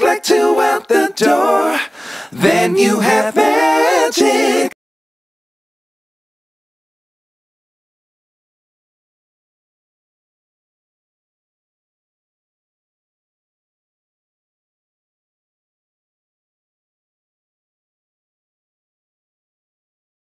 like two out the door. Then you have magic.